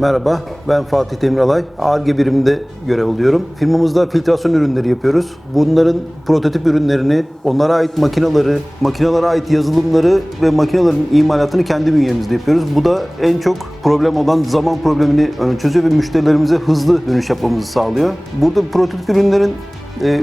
Merhaba, ben Fatih Demiralay. ARGE biriminde görev alıyorum. Firmamızda filtrasyon ürünleri yapıyoruz. Bunların prototip ürünlerini, onlara ait makinaları, makinalara ait yazılımları ve makinelerin imalatını kendi bünyemizde yapıyoruz. Bu da en çok problem olan zaman problemini çözüyor ve müşterilerimize hızlı dönüş yapmamızı sağlıyor. Burada prototip ürünlerin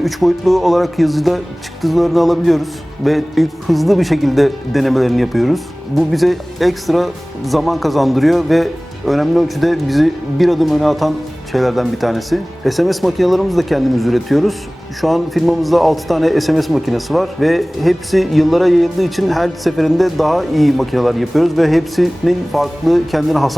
3 boyutlu olarak yazıda çıktılarını alabiliyoruz ve ilk hızlı bir şekilde denemelerini yapıyoruz. Bu bize ekstra zaman kazandırıyor ve önemli ölçüde bizi bir adım öne atan şeylerden bir tanesi. SMS makinelerimizi de kendimiz üretiyoruz. Şu an firmamızda 6 tane SMS makinesi var ve hepsi yıllara yayıldığı için her seferinde daha iyi makineler yapıyoruz ve hepsinin farklı kendine has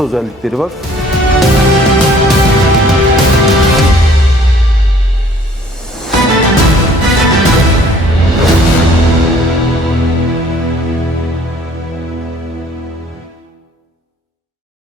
özellikleri var.